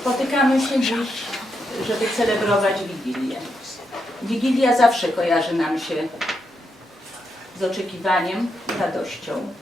Spotykamy się dziś, żeby celebrować Wigilię. Wigilia zawsze kojarzy nam się z oczekiwaniem i radością.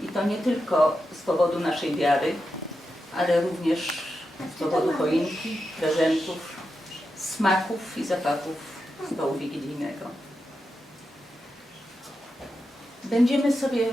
I to nie tylko z powodu naszej wiary, ale również z powodu choinki, prezentów, smaków i zapachów stołu wigilijnego. Będziemy sobie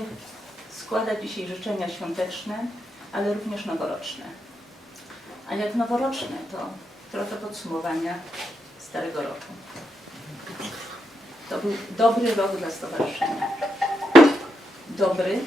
składać dzisiaj życzenia świąteczne, ale również noworoczne. A jak noworoczne, to trochę podsumowania starego roku. To był dobry rok dla stowarzyszenia. Dobry,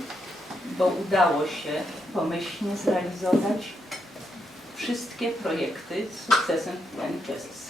bo udało się pomyślnie zrealizować wszystkie projekty z sukcesem Prezes.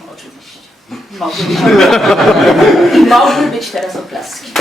No, oczywiście. Mogły mogły być teraz oklaski.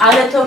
Ale to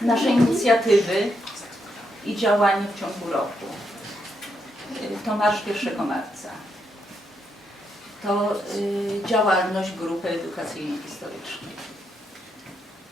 nasze inicjatywy i działanie w ciągu roku. To Marsz 1 marca. To y, działalność grupy edukacyjno-historycznej.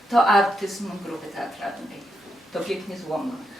To artyzm grupy teatralnej. To Bieg Niezłomnych.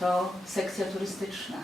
To sekcja turystyczna.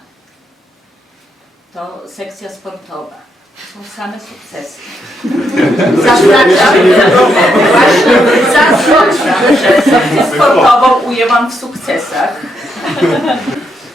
To sekcja sportowa. Są same sukcesy. Zaznaczam, właśnie zaznaczam, że sekcję sportową ujęłam w sukcesach.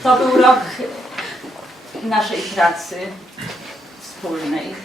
To był rok naszej pracy wspólnej.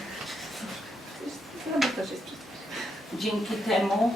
Dzięki temu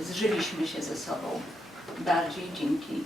zżyliśmy się ze sobą. Bardziej dzięki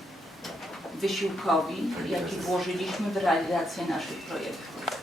wysiłkowi, jaki włożyliśmy w realizację naszych projektów.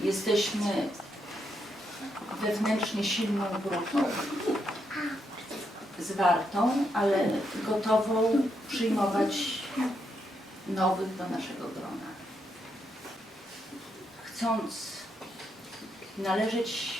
Jesteśmy wewnętrznie silną grupą, zwartą, ale gotową przyjmować nowych do naszego grona. Chcąc należeć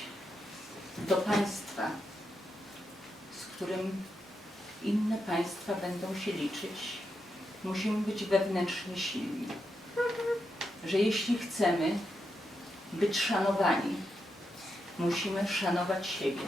do państwa, z którym inne państwa będą się liczyć, musimy być wewnętrznie silni. Że jeśli chcemy być szanowani, musimy szanować siebie.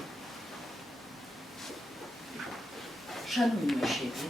Szanujmy siebie,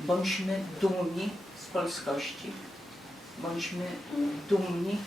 bądźmy dumni z polskości, bądźmy dumni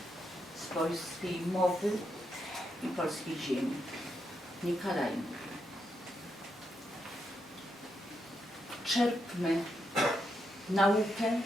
z polskiej mowy i polskiej ziemi. Nie kalajmy. Czerpmy naukę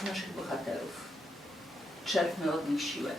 z naszych bohaterów. Czerpmy od nich siłę,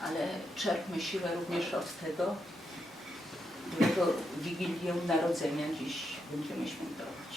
ale czerpmy siłę również od tego, którego Wigilię Narodzenia dziś będziemy świętować.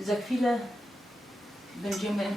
Za chwilę będziemy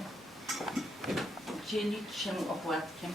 dzielić się opłatkiem,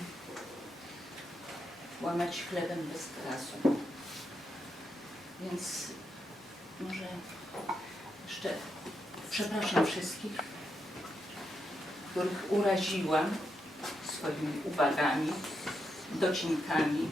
łamać chlebem bez krasu. Więc może jeszcze przepraszam wszystkich, których uraziłam swoimi uwagami, docinkami,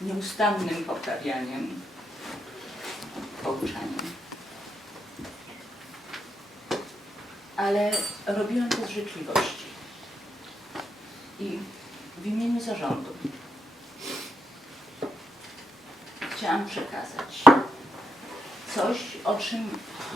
nieustannym poprawianiem, pouczaniem. Ale robiłam to z życzliwości. I w imieniu zarządu chciałam przekazać coś, o czym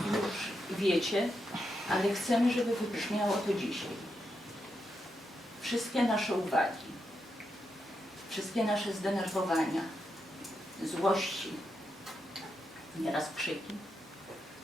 już wiecie, ale chcemy, żeby wybrzmiało to dzisiaj. Wszystkie nasze uwagi, wszystkie nasze zdenerwowania, złości, nieraz krzyki,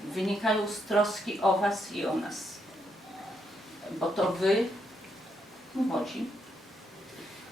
wynikają z troski o Was i o nas. Bo to Wy, młodzi,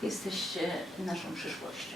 jesteście naszą przyszłością.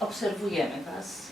Obserwujemy Was,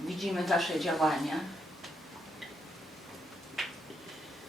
widzimy Wasze działania,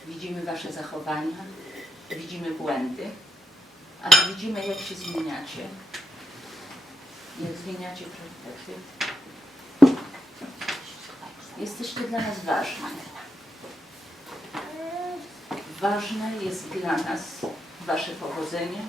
widzimy Wasze zachowania, widzimy błędy, ale widzimy, jak się zmieniacie, jak zmieniacie priorytety. Jesteście dla nas ważni. Ważne jest dla nas Wasze powodzenie,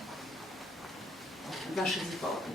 Wasze wybory.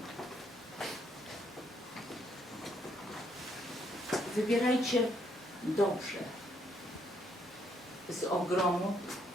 Wybierajcie dobrze z ogromu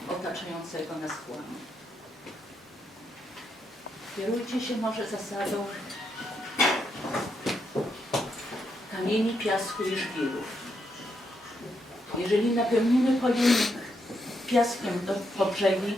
otaczającego nas chłamu. Kierujcie się może zasadą kamieni, piasku i żwirów. Jeżeli napełnimy pojemnik piaskiem do po brzegi,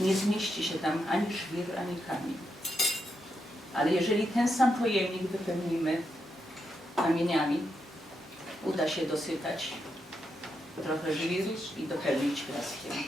nie zmieści się tam ani żwir, ani kamień. Ale jeżeli ten sam pojemnik wypełnimy kamieniami, uda się dosypać trochę żwiru i dopełnić piaskiem.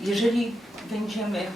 Jeżeli będziemy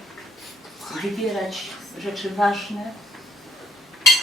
wybierać rzeczy ważne,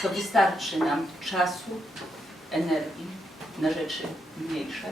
to wystarczy nam czasu, energii na rzeczy mniejsze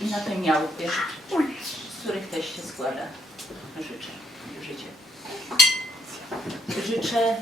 i na te miałkie, z których też się składa życzę, życie. Życzę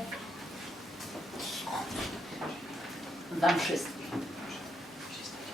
Wam wszystkim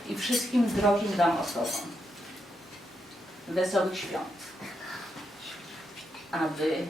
i wszystkim drogim Wam osobom. Wesołych świąt, aby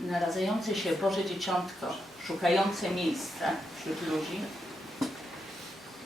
naradzające się Boże Dzieciątko, szukające miejsca wśród ludzi,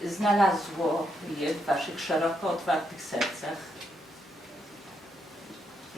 znalazło je w Waszych szeroko otwartych sercach,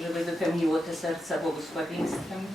żeby wypełniło te serca błogosławieństwem,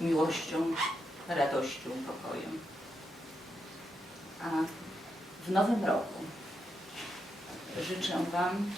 miłością, radością, pokojem. A w nowym roku życzę Wam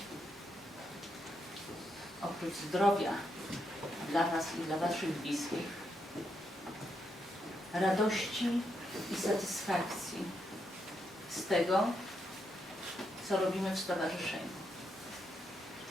oprócz zdrowia dla Was i dla Waszych bliskich, radości i satysfakcji z tego, co robimy w stowarzyszeniu.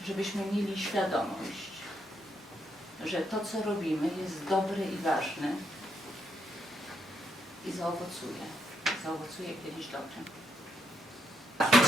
Żebyśmy mieli świadomość, że to, co robimy, jest dobre i ważne i zaowocuje. Zaowocuje kiedyś dobrze.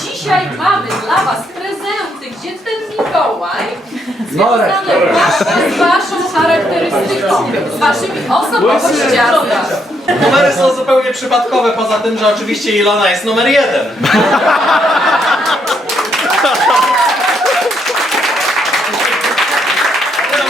Dzisiaj mamy dla Was prezenty, gdzie ten Mikołaj związany właśnie z Waszą charakterystyką, z Waszymi osobowościami. Numery są zupełnie przypadkowe, poza tym, że oczywiście Ilona jest numer jeden.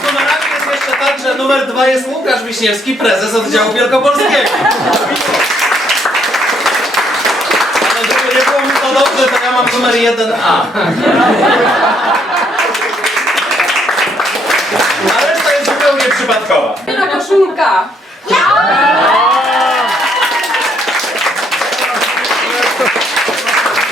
Z numerami jest jeszcze tak, że numer dwa jest Łukasz Wiśniewski, prezes oddziału wielkopolskiego. Ale żeby nie było mi to dobrze, to ja mam numer 1A. A reszta jest zupełnie przypadkowa. Na koszulka.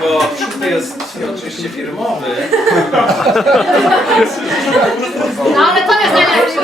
Bo przód jest oczywiście firmowy. No ale to jest najlepsze.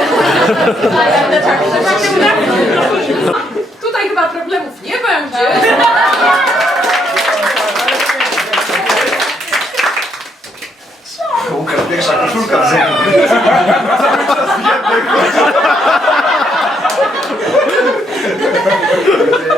Tutaj chyba problemów nie będzie. Łukasz, pierwsza koszulka w ziemi.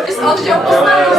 Jest oddział poznający.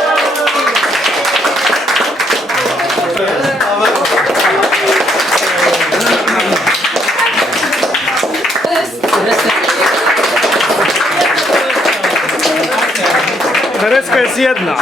jest jedna.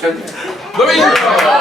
괜찮네. 너무 힘들어.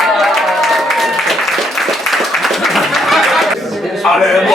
잘해.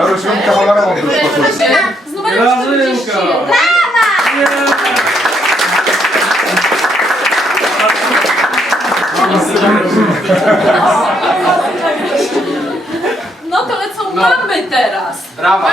Emocje. No rysunka kolorową Z numerem 41. No to lecą mamy teraz. Brawa.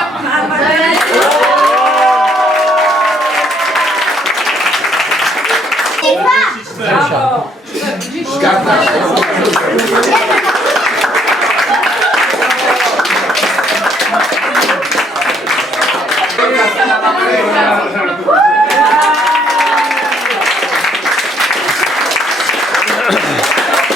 Brawo.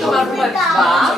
Numer numer dwa.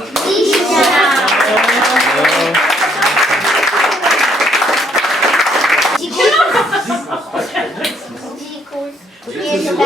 Dzikus. Dzikus.